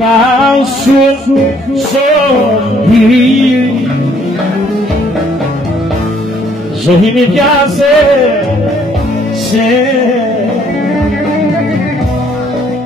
falso sorrir. Sorrir me fazer ser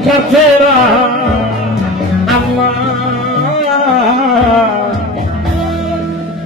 carteira amar.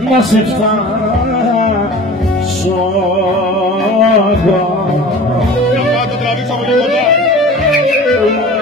Mas se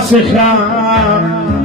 מסכה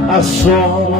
אסור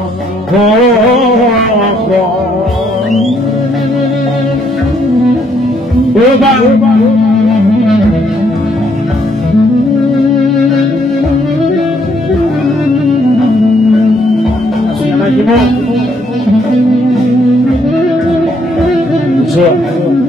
Thank you.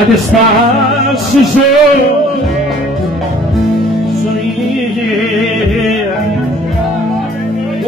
Άντε σπάσει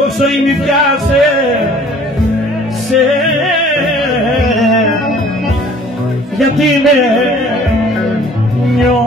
Όσο η μη πιάσε σε. Γιατί με νιώσεις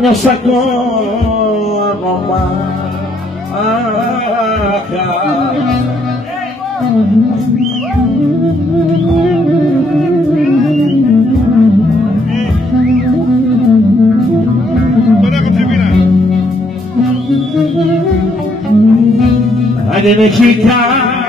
Νιώσ' ακόμα αχ Adını çıkar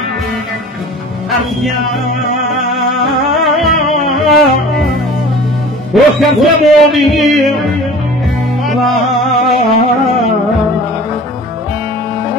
Oscar Samoni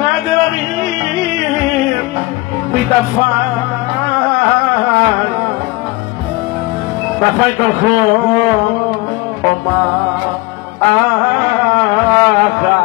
Adela Mir Pita Fai Tafai Kalkho Oma Aha